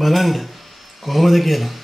බලන්න කොහොමද කියලා.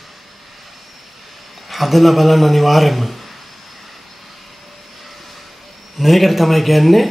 හදලා බලන්න අනිවාර්යෙන්ම. මේකට තමයි කියන්නේ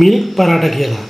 මිල්ක් පරාට කියලා.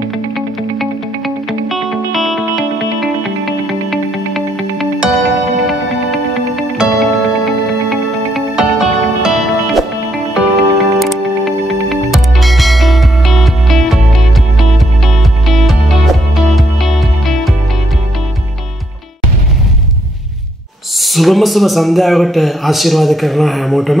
සුබම සුබ සන්ධ්‍යාවකට ආශිර්වාද කරනවා හැමෝටම.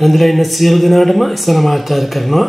රැඳිලා ඉන්න සියලු දෙනාටම ඉස්සරම ආචාර කරනවා.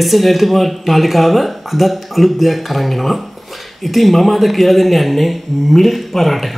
එස් ලේතිප නාලිකාව අදත් අලුත් දෙයක් අරන් එනවා. ඉතින් මම අද කියලා දෙන්න යන්නේ මිල්ක් පරාට එකක්.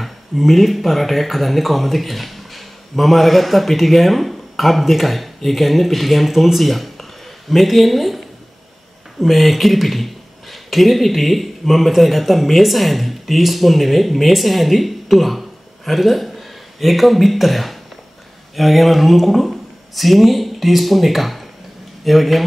මිල්ක් පරාට එකක් හදන්නේ කොහොමද කියලා. මම අරගත්ත පිටිගෑම් කප් දෙකයි. ඒ කියන්නේ පිටිගෑම් 300ක් මේ තියෙන්නේ මේ කිරිපිටි. කිරිපිටි මම මෙතන ගත්ත මේස හැඳි. ටීස්පූන් නෙවෙයි මේස හැඳි තුනක්. හරිද? ඒක බිත්තරයක්. එවගේම ලුණු කුඩු සීනි ටීස්පූන් එකක්. ඒ වගේම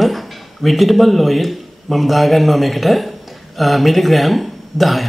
වෙජිටබල් ඔයිල් මම දාගන්නවා මේකට මිලිග්‍රෑම් 10ක්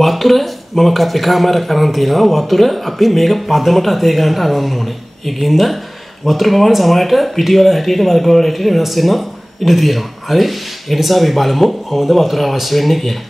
වතුර මම කප් එකමාර කරන් තියෙනවා. වතුර අපි මේක පදමට අතේ ගන්නට අරන් ඕනේ. ඒකින්ද වතුර ප්‍රමාණය සමහරට පිටිවල හැටියට වර්ගවල හැටියට වෙනස් වෙනවා ඉඩ තියෙනවා. හරි? ඒ නිසා අපි බලමු කොහොමද වතුර අවශ්‍ය වෙන්නේ කියලා.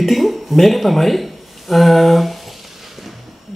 ඉතින් මේක තමයි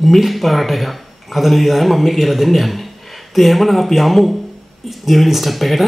මිල්ක් පරාට එක හදන විදිහයි මම මේ කියලා දෙන්න යන්නේ. ඉතින් එහෙමනම් අපි යමු දෙවෙනි ස්ටෙප් එකට.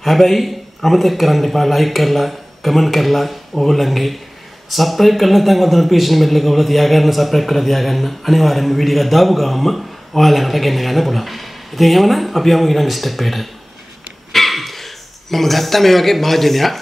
හැබැයි අමතක කරන්න එපා ලයික් කරලා කමෙන්ට් කරලා ඕගොල්ලන්ගේ සබ්ස්ක්‍රයිබ් කරලා නැත්නම් ඔතන පේජ් එක මෙල්ල ගවලා තියාගන්න සබ්ස්ක්‍රයිබ් කරලා තියාගන්න අනිවාර්යයෙන්ම වීඩියෝ එකක් දාපු ගමන්ම ඔයාලකට ගෙන්න ගන්න පුළුවන්. ඉතින් එහෙමනම් අපි යමු ඊළඟ ස්ටෙප් එකට. මම ගත්තා මේ වගේ භාජනයක්.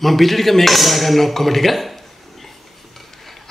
මම පිටු ටික මේක දාගන්න ඔක්කොම ටික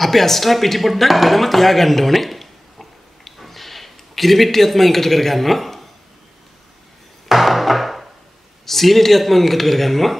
අපි අස්ට්‍රා පිටි පොඩ්ඩක් වෙනම තියාගන්න ඕනේ. කිරිපිට්ටියත් මම එකතු කරගන්නවා. සීනි ටිකත් මම එකතු කරගන්නවා.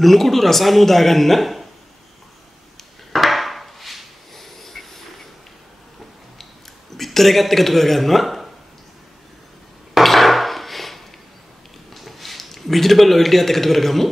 ලුණු කුඩු රස අනුව දාගන්න. බිත්තර එකත් එකතු කරගන්නවා. විජිටබල් ඔයිල් ටිකත් එකතු කරගමු.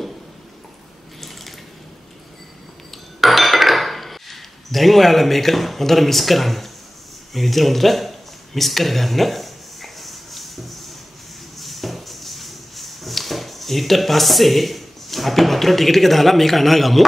දැන් ඔයාලා මේක හොඳට මිස් කරන්න. මේ විදිහට හොඳට මිස් කරගන්න. ඊට පස්සේ අපි වතුර ටික ටික දාලා මේක අනාගමු.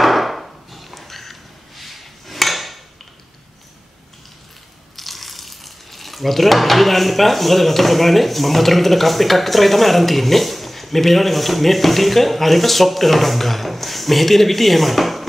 වතුර වැඩි දාන්න එපා. මොකද වතුර ප්‍රමාණය මම වතුර මෙතන කප් එකක් විතරයි තමයි අරන් තියෙන්නේ. මේ පේනවනේ වතුර මේ පිටි එක හරියට සොෆ්ට් වෙනවා ගාලා. මෙහි තියෙන පිටි එහෙමයි.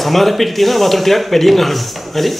සමහර පිටි තියෙන වතුර ටිකක් වැඩියෙන් අහනවා. හරි?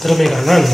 තර මේක අනන්න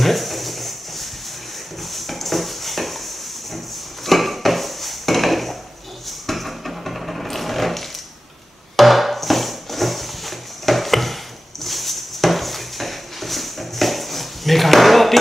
මේක අරලා අපි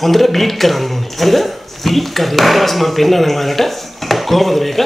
හොඳට බීට් කරන්න ඕනේ. හරිද? බීට් කරලා ඊට පස්සේ මම පෙන්නන්නම් ඔයාලට කොහොමද මේක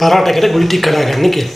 පරාටකට ගුලි ටික කඩාගන්නේ කියලා.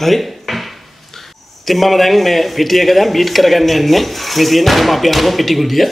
හරි? ඉතින් මම දැන් මේ පිටියක දැන් බීට් කරගන්න යන්නේ. මේ තියෙන මම අපි අරගෙන පිටි ගුලිය.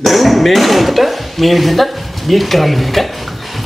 දැන් මේක හොඳට මේ විදිහට බීට් කරන්න මේක.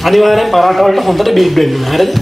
අනිවාර්යෙන් පරාට වලට හොඳට බීට් වෙන්න ඕනේ. හරිද?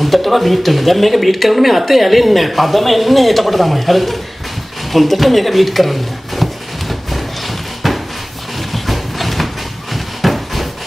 හොඳටම බීට් වෙන්න. දැන් මේක බීට් කරනකොට මේ අතේ ඇලෙන්නේ නැහැ. පදම එන්නේ එතකොට තමයි. හරිද? හොඳට මේක බීට් කරන්න.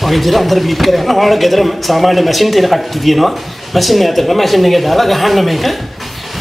ඔය විදිහට අnder බීට් කරගෙන ඔයාලා ගෙදර සාමාන්‍ය මැෂින් තියෙන කට්ටිය තියෙනවා. මැෂින් එක ඇතුළේ මැෂින් එකේ දාලා ගහන්න මේක.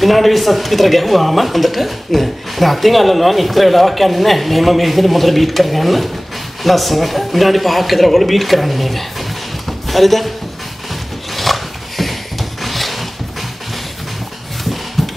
විනාඩි 20ක් විතර ගැහුවාම හොඳට නෑ. දැන් අතින් අල්ලනවා ඉතර වෙලාවක් යන්නේ නැහැ. මෙහෙම මේ විදිහට මොතර බීට් කරගන්න. ලස්සනට විනාඩි 5ක් විතර ඔයගොල්ලෝ බීට් කරන්න මේක. හරිද?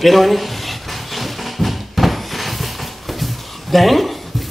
පේනවනේ? දැන්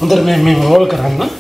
හොඳට මේ මේ රෝල් කරන්න.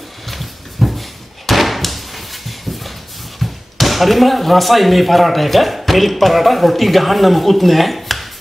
හරිම රසයි මේ පරාට එක. මිල්ක් පරාට රොටි ගහන්න මුකුත් නැහැ.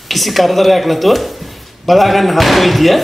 කිසි කරදරයක් නැතුව බලාගන්න හදන විදිය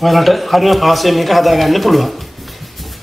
ඔයාලට හරිම පහසුවෙන් මේක හදාගන්න පුළුවන්.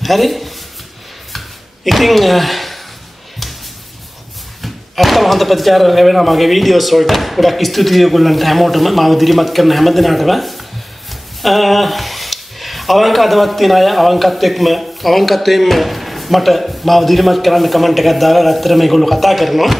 හරි? ඉතින් ඇත්තම හොඳ ප්‍රතිචාර ලැබෙනවා මගේ වීඩියෝස් වලට. ගොඩක් ස්තුතියි ඔයගොල්ලන්ට හැමෝටම මාව දිරිමත් කරන හැම දිනාටම. අවංක අදවත් තියෙන අය අවංකත්වෙක්ම අවංකත්වයෙන්ම මට මාව දිරිමත් කරන්න කමෙන්ට් එකක් දාලා ඇත්තට මේගොල්ලෝ කතා කරනවා.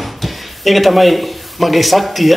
ඒක තමයි මගේ ශක්තිය.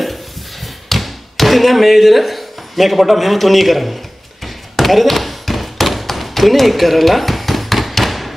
ඉතින් දැන් මේ විදිහට මේක පොඩ්ඩක් මෙහෙම තුනී කරන්න. හරිද? තුනී කරලා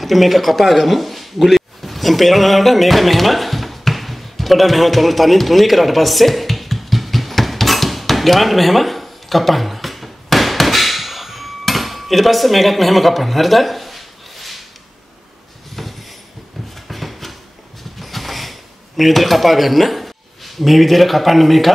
අපි මේක කපා ගමු. ගුලි දැන් පේනවලට මේක මෙහෙම පොඩ්ඩක් මෙහෙම තුන තනි තුනී කරාට පස්සේ ගාන්න මෙහෙම කපන්න. ඊට පස්සේ මේකත් මෙහෙම කපන්න. හරිද? මේ විදිහට කපා ගන්න. මේ විදිහට කපන්න මේකත්.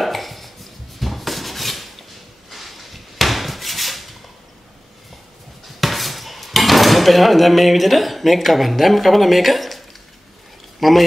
පේනවා දැන් මේ විදිහට මේක කපන්න. දැන් කපලා මේක මම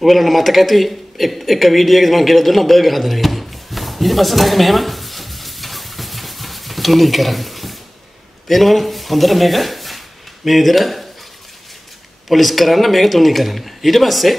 ඔයගලන්ට මතක ඇති එක වීඩියෝ එකක මම කියලා දුන්නා බර්ගර් හදන විදිය. ඊට පස්සේ මේක මෙහෙම තුනී කරන්න. පේනවනේ හොඳට මේක මේ විදිහට පොලිස් කරන්න මේක තුනී කරන්න. ඊට පස්සේ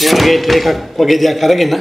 මේ වගේ ට්‍රේ එකක් වගේ දෙයක් අරගෙන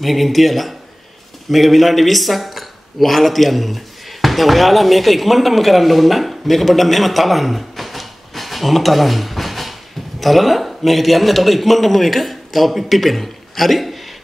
මේකෙන් තියලා මේක විනාඩි 20ක් වහලා තියන්න ඕනේ. දැන් ඔයාලා මේක ඉක්මනටම කරන්න ඕන නම් මේක පොඩ්ඩක් මෙහෙම තලන්න. ඔහොම තලන්න. තලලා මේක තියන්න එතකොට ඉක්මනටම මේක තව පිපෙනවා. හරි?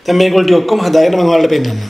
දැන් මේගොල්ලෝ ටික ඔක්කොම හදාගෙන මම ඔයාලට පෙන්නන්නම්.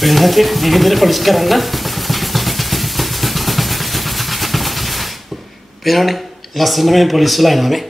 වෙනහට මේ විදිහට පොලිස් කරන්න. පේනවනේ? ලස්සන මේ පොලිස් වල එනවා මේ.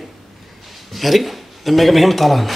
හරි? දැන් මේක මෙහෙම තලන්න.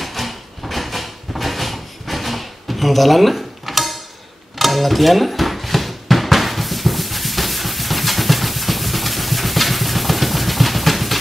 මම තලන්න. තලලා තියන්න.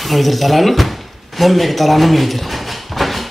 මේ විදිහට තලන්න. දැන් මේක තලන්න මේ විදිහට.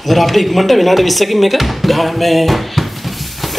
ඒතර අපිට ඉක්මනට විනාඩි 20කින් මේක ගහ මේ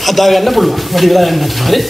හදා ගන්න පුළුවන්. වැඩි වෙලා යන්නේ නැතුව. හරි?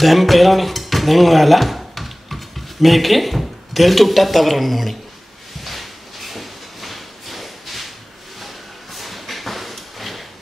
දැන් පේනවනේ. දැන් ඔයාලා මේකේ තෙල් චුට්ටක් තවරන්න ඕනේ.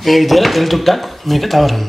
මේ විදිහට තෙල් ටුක්ටක් මේක තවරන්න.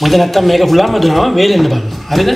මොකද නැත්තම් මේක හුලම්ම දුනම වේලෙන්න බලන්න. හරිද?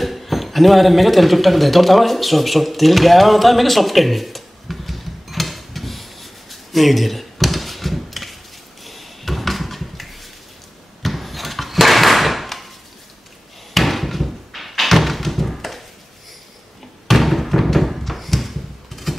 අනිවාර්යෙන් මේක තෙල් ටුක්ටක් දෙන්න. ඒතකොට තමයි සොප් සොප් තෙල් ගෑවම තමයි මේක සොෆ්ට් වෙන්නේ. මේ විදිහට.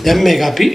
දැන් මේක අපි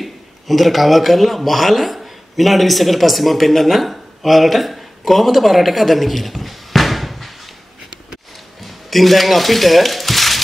හොඳට කවර් කරලා වහලා විනාඩි 20කට පස්සේ මම පෙන්නන්නම් ඔයාලට කොහොමද පරාට එක හදන්නේ කියලා. ඉතින් දැන් අපිට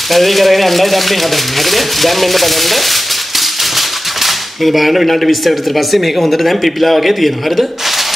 පැරදි කරගෙන යන්නයි දැන් මේ හදන්නේ. හරිද? දැන් මෙන්න බලන්න. මේක බලන්න විනාඩි 20කට විතර පස්සේ මේක හොඳට දැන් පිපිලා වගේ තියෙනවා. හරිද?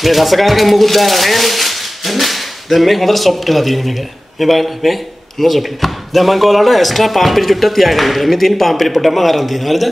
මේ රසකාරකම් මොකුත් දාලා නැහැ නේ. දැන් මේ හොඳට සොෆ්ට් වෙලා තියෙන මේක. මේ බලන්න මේ හොඳ සොෆ්ට්. දැන් මම කොහොලට එක්ස්ට්‍රා පාම්පිරි චුට්ටක් තියාගන්න කියලා. මේ තියෙන පාම්පිරි පොටම අරන් තියෙනවා. හරිද?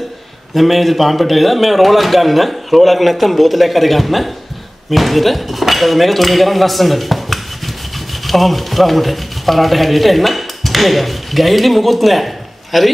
දැන් මේ විදිහට පාම්පිරි එක මේ රෝලක් ගන්න. රෝලක් නැත්තම් බෝතලයක් හරි ගන්න. මේ විදිහට මේක තුනී කරන් ලස්සනට. කොහොම රවුට පරාට හැඩයට එන්න මේක. ගැහිලි මුකුත් නැහැ. හරි?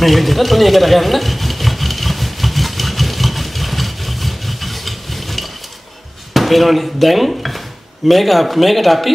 මේ විදිහට තුනී කරගන්න. පේනවනේ දැන් මේක මේකට අපි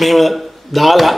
මේව දාලා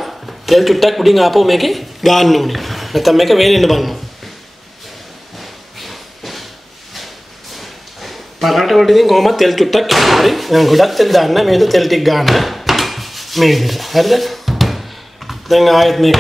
තෙල් චුට්ටක් උඩින් ආපහු මේකේ ගාන්න ඕනේ. නැත්නම් මේක වේලෙන්න බලනවා. පරාට වලට ඉතින් කොහොමද තෙල් චුට්ටක් හරි. දැන් ගොඩක් තෙල් දාන්න. මේක තෙල් ටික ගන්න. මේ විදිහට. හරිද? දැන් ආයෙත් මේක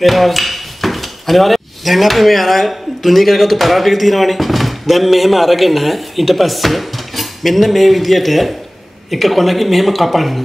පේනවද? අනිවාර්යෙන් දැන් අපි මේ අර තුනී කරගත්තු පරාට ටික තියෙනවනේ. දැන් මෙහෙම අරගෙන ඊට පස්සේ මෙන්න මේ විදිහට එක කොනකින් මෙහෙම කපන්න.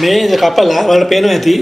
මේ කපලා වල පේනවා ඇති.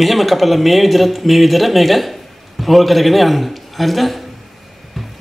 මෙහෙම කපලා මේ විදිහට මේ විදිහට මේක රෝල් කරගෙන යන්න. හරිද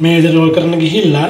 මේ විදිහට රෝල් කරන ගිහිල්ලා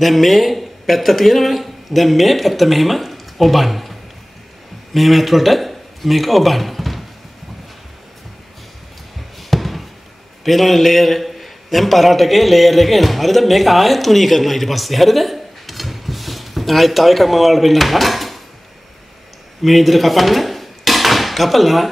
දැන් මේ පැත්ත තියෙනවනේ. දැන් මේ පැත්ත මෙහෙම ඔබන්න. මේ මැතුරට මේක ඔබන්න. පේනවනේ ලේයර් දැන් පරාටකේ ලේයර් එක එනවා. හරිද? මේක ආයෙත් තුනී කරනවා ඊට පස්සේ. හරිද? ආයෙත් තව එකක් මම ඔයාලට පෙන්නන්නම්. මේ විදිහට කපන්න. කපලා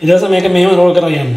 ඊට පස්සේ මේක මෙහෙම රෝල් කරලා යන්න.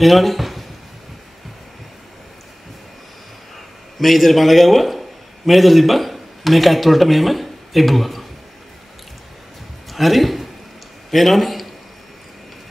එනවනේ. මේ විදිහට බල ගැව්වා. මේ විදිහට තිබ්බා. මේක ඇතුළට මෙහෙම එබුවා. හරි? පේනවනේ?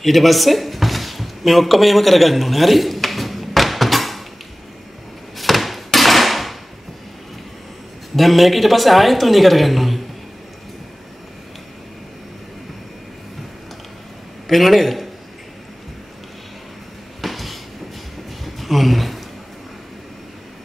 ඊට පස්සේ මේ ඔක්කොම එහෙම කරගන්න ඕනේ. හරි? දැන් මේක ඊට පස්සේ ආයෙත් තුනී කරගන්න ඕනේ. පේනව නේද? ඔන්න.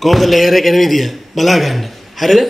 කොහොමද ලේයර් එක එන විදිය බලා ගන්න. හරිද?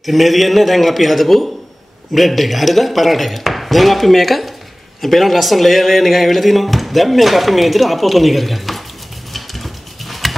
ඉතින් මේ තියන්නේ දැන් අපි හදපු බ්‍රෙඩ් එක. හරිද? පරාට එක. දැන් අපි මේක අපේන ලස්සන ලේයර් එක නිකන් ඇවිල්ලා තිනවා. දැන් මේක අපි මේ විදිහට අපෝ තුනී කරගන්න.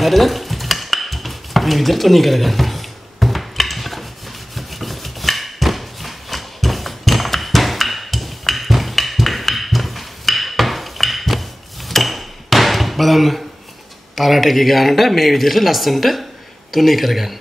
හරිද? මේ විදිහට තුනී කරගන්න. බලන්න පරාට එක ගානට මේ විදිහට ලස්සනට තුනී කරගන්න.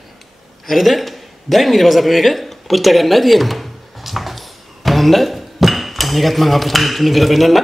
හරිද? දැන් ඊට පස්සේ අපි මේක පුච්ච ගන්නයි තියෙන්නේ. බලන්න මේකත් මම අපිට තුනී කර පෙන්නන්න.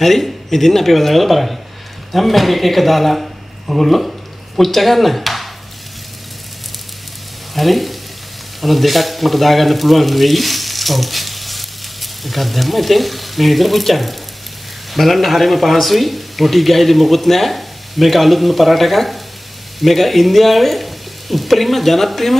හරි ඉතින් අපි වදාගල බලන්න. දැන් මේක එක එක දාලා ඔයගොල්ලෝ පුච්ච ගන්න. හරි? අන දෙකක් මට දාගන්න පුළුවන් වෙයි. ඔව්. එකක් දැම්ම ඉතින් මේ විදිහට පුච්චන්න. බලන්න හරියම පහසුයි. පොටි ගෑලි මොකුත් නැහැ. මේක අලුත්ම පරාට එකක්. මේක ඉන්දියාවේ උපරිම ජනප්‍රියම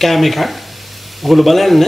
කෑම එකක්. ඔයගොල්ලෝ බලන්න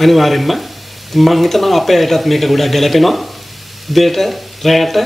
අනිවාර්යෙන්ම. මම හිතනවා අපේ අයටත් මේක ගොඩක් ගැලපෙනවා. දෙයට රැයට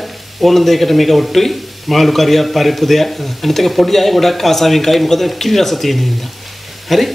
ඕන දෙයකට මේක ඔට්ටුයි. මාළු කරියක් පරිප්පු දෙයක්. අනිත් එක පොඩි අය ගොඩක් ආසාවෙන් කයි මොකද කිරි රස තියෙන නිසා. හරි?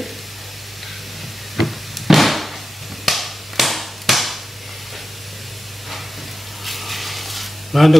බලන්නකො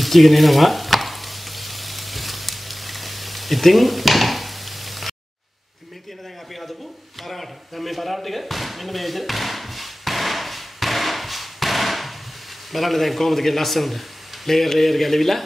ඉච්චිගෙන එනවා. ඉතින් මේ තියෙන දැන් අපි හදපු පරාට. දැන් මේ පරාට ටික මෙන්න මේ විදිහට බලන්න දැන් කොහොමද කියලා ලස්සනට. ලේයර් ලේයර් ගැලවිලා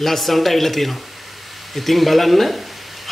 ලස්සනට ඇවිල්ලා තියෙනවා. ඉතින් බලන්න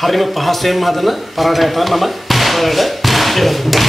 හරිම පහසුවෙන්ම හදන පරාටයක් තමයි මම ඔයාලට කියලා දුන්නා.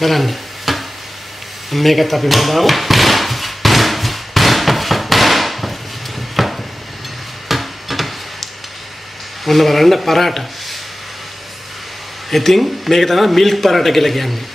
බලන්න මේකත් අපි මදාමු ඔන්න බලන්න පරාට. ඉතින් මේක තමයි මිල්ක් පරාට කියලා කියන්නේ.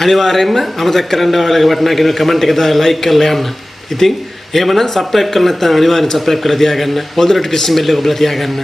අනිවාර්යයෙන්ම අමතක කරන්න ඔයාලගේ වටිනා කියන කමෙන්ට් එක දාලා ලයික් කරලා යන්න. ඉතින් එහෙමනම් සබ්ස්ක්‍රයිබ් කරලා නැත්නම් අනිවාර්යෙන් සබ්ස්ක්‍රයිබ් කරලා තියාගන්න. ඕල් ද නොටිෆිකේෂන් බෙල් එක ඔබලා තියාගන්න.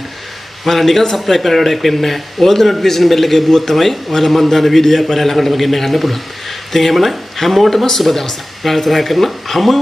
ඔයාලා නිකන් සබ්ස්ක්‍රයිබ් කරලා වැඩක් වෙන්නේ නැහැ ඕල් ද නොටිෆිකේෂන් බෙල් එක ගියුවොත් තමයි ඔයාලා මන් දාන වීඩියෝ එක ඔයාලා ළඟටම ගෙන්න ගන්න පුළුවන් ඉතින් එහෙමනම් හැමෝටම සුබ දවසක්. ප්‍රාර්ථනා කරන හැමෝම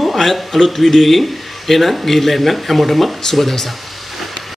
අලුත් වීඩියෝ එකකින් එහෙනම් ගිහිල්ලා එන්න හැමෝටම සුබ දවසක්.